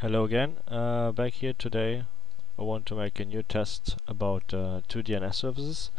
Hello again, uh, back here today I want to make a new test about uh, two DNS services.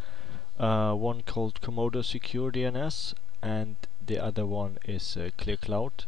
Uh, one called Comodo Secure DNS and the other one is uh, Clear Cloud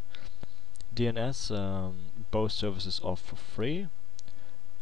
DNS um, both services are for free.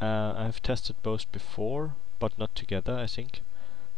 Uh, I've tested both before but not together I think.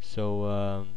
So um,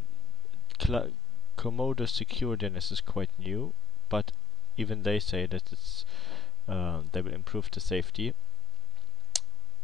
Comodo Secure DNS is quite new but even they say that it's uh, they will improve the safety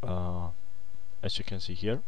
uh, as you can see here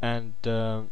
and uh,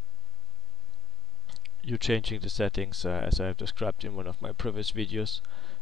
you're changing the settings uh, as I have described in one of my previous videos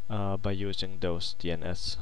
uh, by using those DNS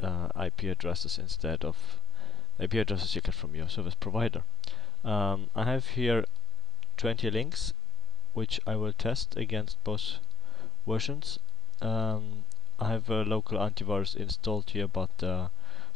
uh, IP addresses instead of IP addresses you get from your service provider. Um, I have here 20 links which I will test against both versions. Um, I have a local antivirus installed here but uh,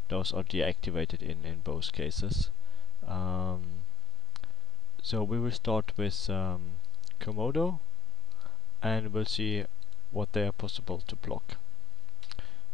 those are deactivated in, in both cases. Um, so we will start with um, Comodo and we'll see what they are possible to block.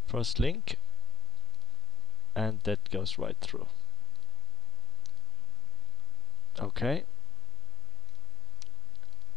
First link and that goes right through. Okay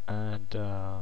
and uh,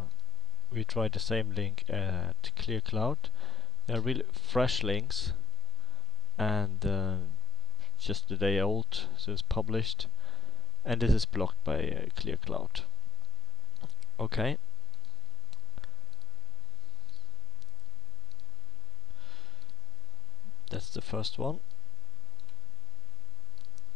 we try the same link at Clear Cloud. They're really fresh links and uh, just a day old, so it's published, and this is blocked by uh, Clear Cloud. Okay. That's the first one.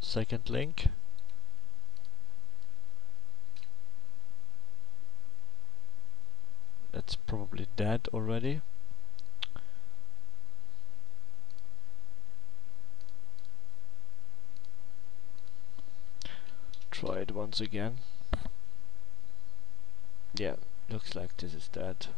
Second link. That's probably dead already. Try it once again. Yeah, looks like this is dead.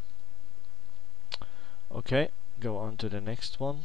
Okay, go on to the next one.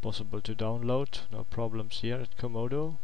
Possible to download, no problems here at Comodo.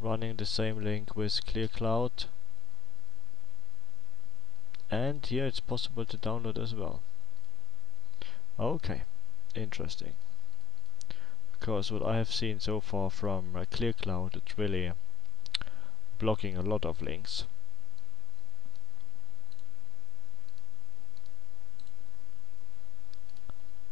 Running the same link with Clear Cloud. And here it's possible to download as well. Okay interesting. Because what I have seen so far from uh, ClearCloud it's really blocking a lot of links.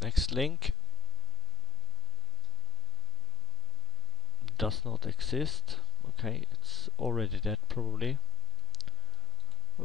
Next link. Does not exist. Okay it's already dead probably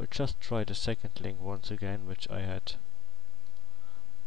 we'll just try the second link once again which I had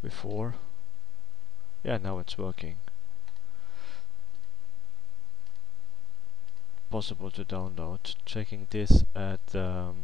before. Yeah, now it's working. Possible to download. Checking this at um,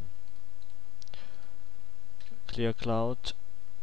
Clear Cloud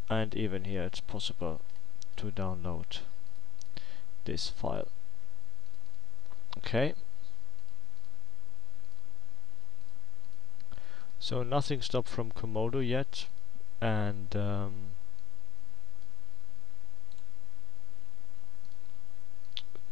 and even here it's possible to download this file. Okay. So nothing stopped from Comodo yet and um,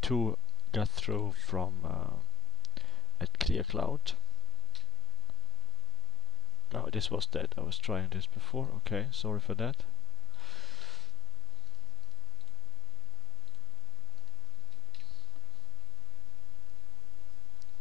to get through from uh, at Clear Cloud. No, this was dead. I was trying this before. Okay, sorry for that.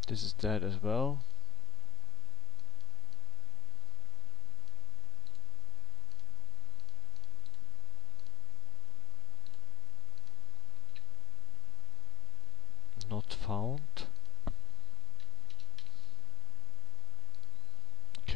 This is dead as well. not found.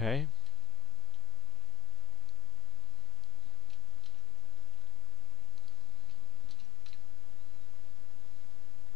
Okay.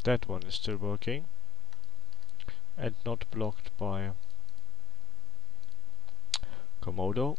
That one is still working and not blocked by Comodo.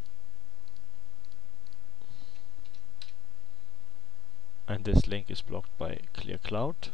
And this link is blocked by Clear Cloud.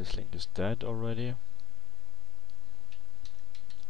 This link is dead already.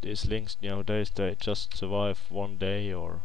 These links nowadays they just survive one day or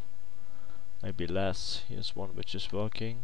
maybe less. Here's one which is working,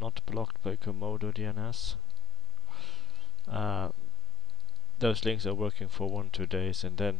not blocked by Comodo DNS. Uh, those links are working for one two days and then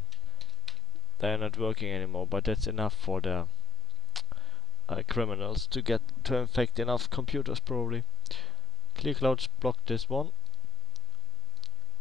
they're not working anymore. But that's enough for the uh, criminals to get to infect enough computers probably. ClearClouds blocked this one.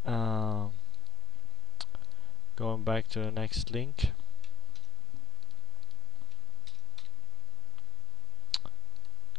Uh, going back to the next link.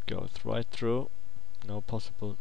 goes right through. No possible,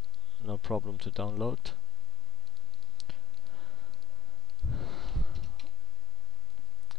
no problem to download.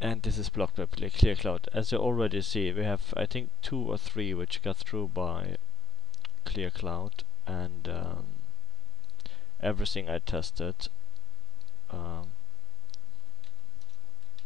and this is blocked by ClearCloud. As you already see, we have I think two or three which got through by ClearCloud, and um, everything I tested um,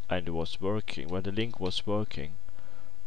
and it was working. when the link was working,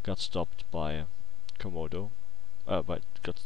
got stopped by Comodo. Uh, but got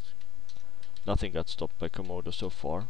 nothing got stopped by Comodo so far.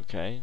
Okay,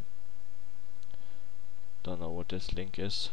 don't know what this link is.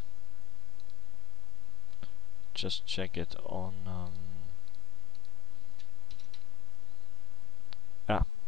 Just check it on. Um,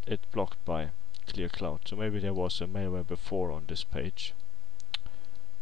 it's blocked by clear cloud So maybe there was a malware before on this page,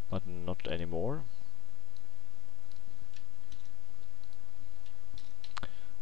but not anymore.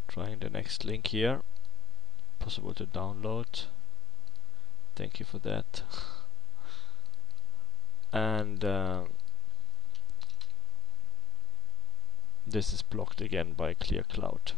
Trying the next link here. Possible to download. Thank you for that. and uh, this is blocked again by ClearCloud.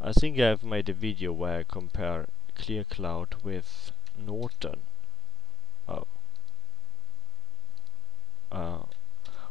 I think I've made a video where I compare ClearCloud with Norton. Oh. Uh,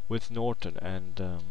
with Norton and um,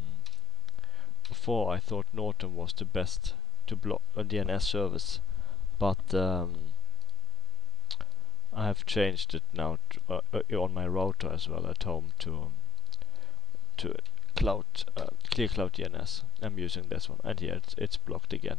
before I thought Norton was the best to block a DNS service but um, I have changed it now uh, uh, on my router as well at home to to cloud uh, clear cloud DNS. I'm using this one, and here it's, it's blocked again.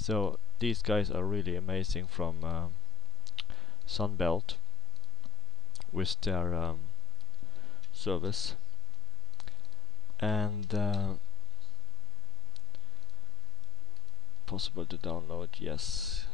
So these guys are really amazing from uh, Sunbelt with their um, service, and uh, possible to download. Yes,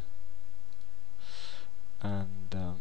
and um,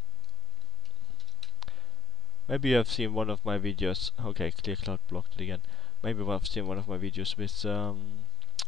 maybe you have seen one of my videos. Okay ClearCloud blocked it again. Maybe you have seen one of my videos with um,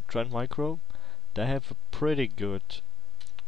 Trend Micro they have a pretty good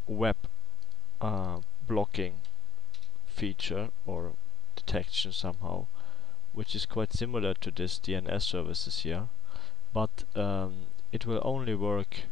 web uh, blocking feature or detection somehow which is quite similar to this DNS services here. But um, it will only work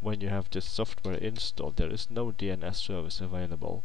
when you have this software installed. There is no DNS service available.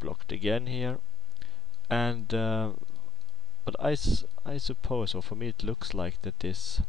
Blocked again here. And uh, but I, I suppose or for me it looks like that this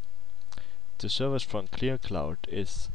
the service from ClearCloud is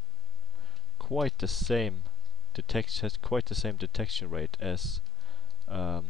quite the same detection has quite the same detection rate as um,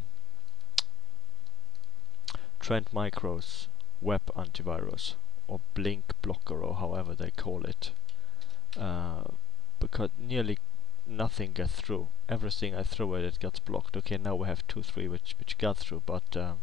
Trend Micro's web antivirus or blink blocker or however they call it uh, because nearly nothing gets through. Everything I throw at it gets blocked. Okay, now we have two, three which which got through, but um,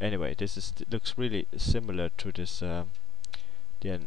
anyway, this is looks really similar to this um, the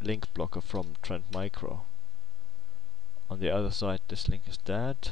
link blocker from Trend Micro. On the other side, this link is dead.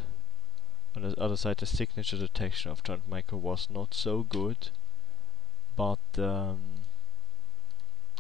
On the other side, the signature detection of Trend Micro was not so good, but um,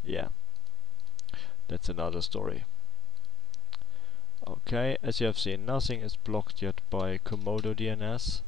yeah, that's another story. Okay, as you have seen, nothing is blocked yet by Comodo DNS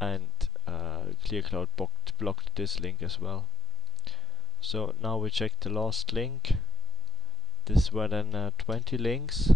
and uh, ClearCloud blocked, blocked this link as well. So now we check the last link. This were then uh, 20 links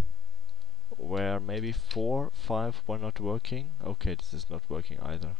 where maybe 4, 5 were not working. Okay, this is not working either.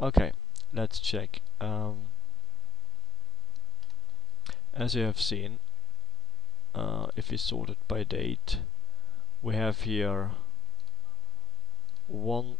Okay, let's check. Um, as you have seen, uh, if we sort it by date we have here 1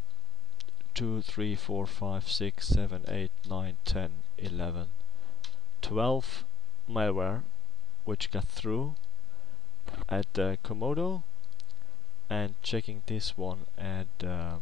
2 3 4 5 6 7 8 9 10 11 12 malware which got through at uh, Comodo and checking this one at um,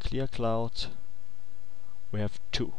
ClearCloud we have two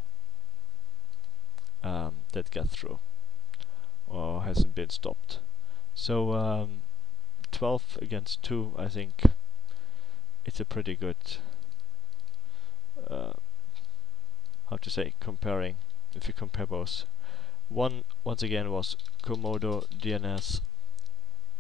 um, that got through or hasn't been stopped. So um, 12 against 2, I think it's a pretty good, uh, how to say, comparing, if you compare both. One, once again, was Comodo DNS,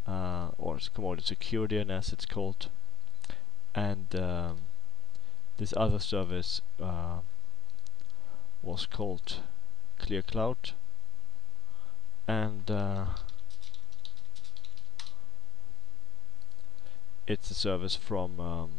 uh, or Comodo Secure DNS it's called, and um, this other service uh, was called Clear Cloud. And uh, it's a service from um,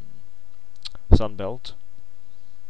Sunbelt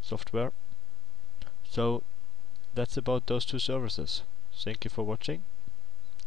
software. So that's about those two services. Thank you for watching.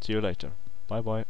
See you later. Bye bye